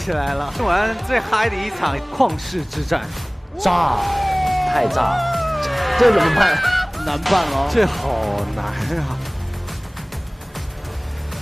起来了，看完最嗨的一场旷世之战，炸，太炸，这怎么办？难办哦，这好难啊。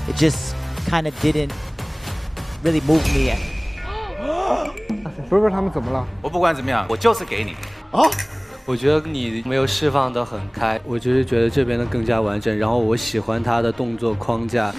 It just kind of didn't really move me. 不是不是，他们怎么了？我不管怎么样，我就是给你。啊！我觉得你没有释放得很开，我就是觉得这边的更加完整。然后我喜欢他的动作框架。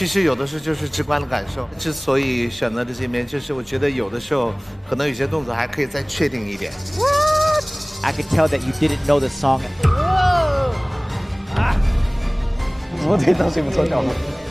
其实有的时候就是直观的感受。之所以选择这些面，就是我觉得有的时候可能有些动作还可以再确定一点。I could tell that you didn't know the song. 啊！我这东西不错跳。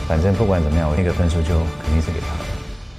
反正不管怎么样，我那个分数就肯定是给他。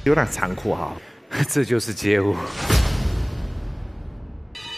有点残酷哈，这就是街舞。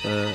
呃，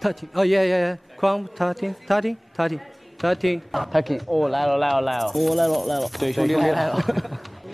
他听，哦耶耶耶，狂他听，他听，他听，他听，他听，哦来了来了来了，哦来了来了，对兄弟来了，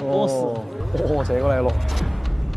哦哦这个来了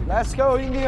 ，Let's go 兄弟！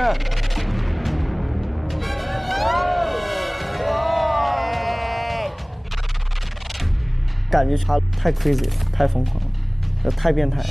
感觉他太 crazy 了，太疯狂了。太变态了。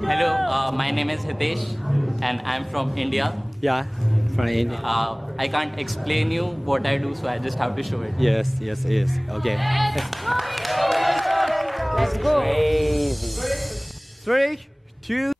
Hello, uh, my name is Hitesh, and I'm from India. Yeah, from India. Uh, I can't explain you what I do, so I just have to show it. Yes, yes, yes. Okay. Let's go. Crazy. Three, two.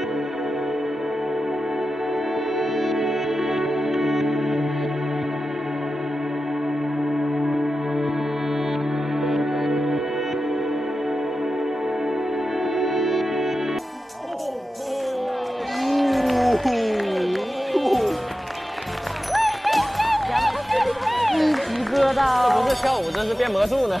舞真是变魔术呢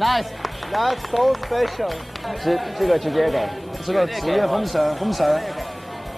，Nice，That's so special。直这个直接给，这个职业封神封神，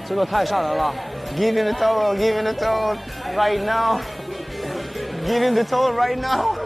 这个太吓人了。Give him the towel, give him the towel right now. Give him the towel right now.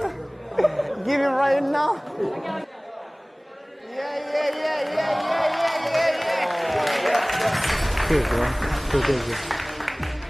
Give him right now. Yeah, yeah, yeah, yeah, yeah, yeah, yeah. Cool, bro. Cool, cool, cool.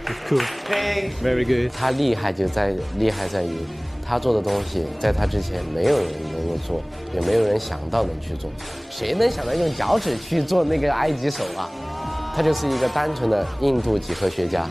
It's cool. Very good. 他厉害就在厉害在于。他做的东西，在他之前没有人能够做，也没有人想到能去做。谁能想到用脚趾去做那个埃及手啊？他就是一个单纯的印度几何学家，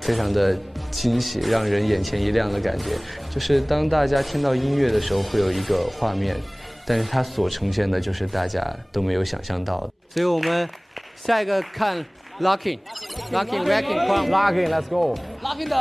非常的惊喜，让人眼前一亮的感觉。就是当大家听到音乐的时候，会有一个画面，但是他所呈现的就是大家都没有想象到的。所以我们下一个看 locking，locking，racking，locking，let's go，locking 等，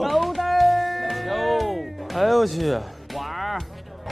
等等。哎呦我去，玩儿，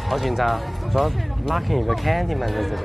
好紧张，主要 locking 有个 Candyman 在这边。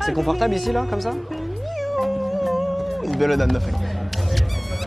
C'est confortable ici là, comme ça? It's better than nothing.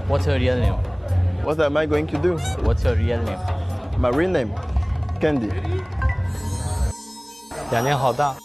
What's your real name? What am I going to do? What's your real name? My real name, Candy. 两年好大。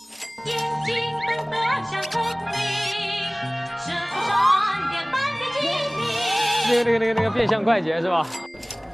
那个那个那个那个变相快捷是吧？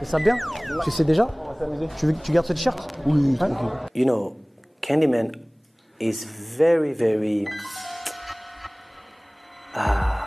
C'est ça bien? Tu sais déjà? Tu veux tu gardes ce t-shirt? Oui. You know, Candyman is very very. Uh,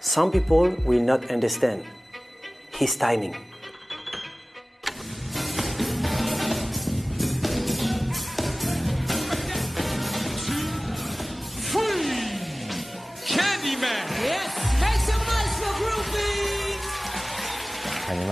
some people will not understand his timing.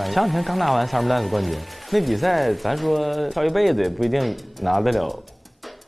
前两天刚拿完 Summerland 冠军，那比赛咱说跳一辈子也不一定拿得了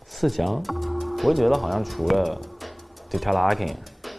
四强，我觉得好像除了对 t a l a k i n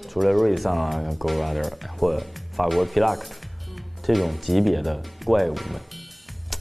除了瑞桑啊、Go Rider 或法国 p i l a c 这种级别的怪物们，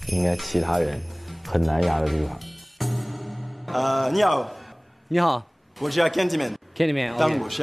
应该其他人很难压得住他。呃，你好，你好，我叫 Candyman。Candyman，当我是。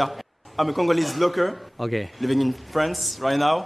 I'm a Congolese looker. Okay. Living in France right now.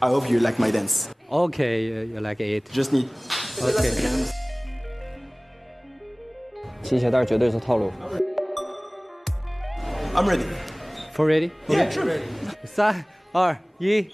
I hope you like my dance. Okay, you, you like it. Just me. Okay. 系鞋带绝对是套路。 I'm ready. For ready? Yeah, sure. 三二一。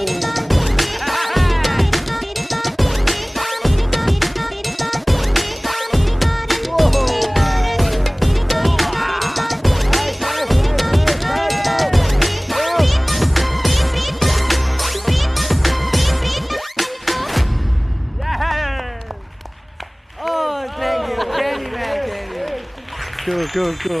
Go, go, go.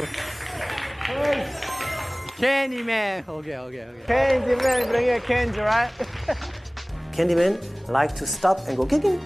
Candyman. Okay, okay, okay. Candyman, bring your candy, right? Candyman like to stop and go kicking.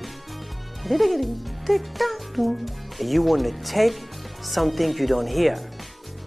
You want to take something you don't hear.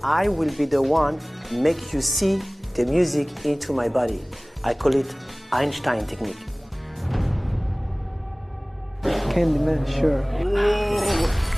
I will be the one make you see the music into my body. I call it Einstein technique. Candyman, sure.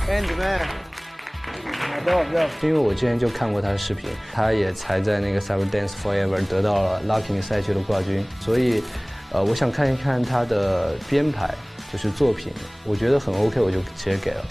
Candyman. 因为我之前就看过他的视频，他也才在那个 Cyber Dance Forever 得到了 Locking 赛区的冠军，所以，呃，我想看一看他的编排，就是作品，我觉得很 OK，我就直接给了。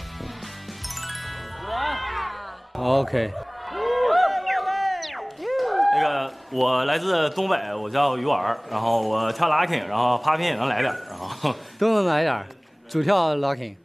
OK。那个我来自东北，我叫于婉儿，然后我跳 locking，然后 popping 也能来点，然后都能来点，主跳 locking。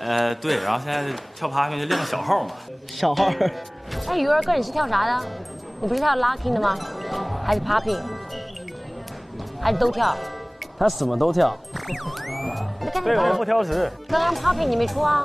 呃对，然后现在跳 popping 就练个小号嘛。小号。哎，鱼儿哥，你是跳啥的？你不是跳 locking 的吗？还是 popping？还是都跳？他什么都跳。对，我不挑食。刚刚 popping 你没出啊？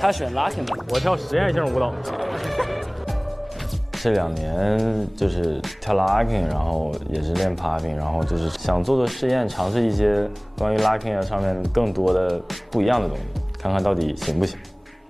他选 locking 的，我跳实验性舞蹈。这两年就是跳 locking，然后也是练 popping，然后就是想做做试验，尝试一些关于 locking 啊上面更多的不一样的东西，看看到底行不行。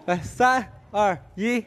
来，三二一。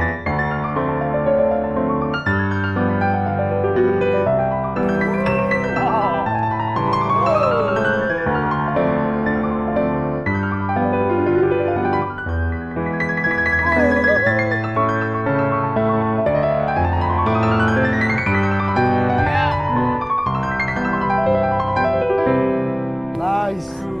through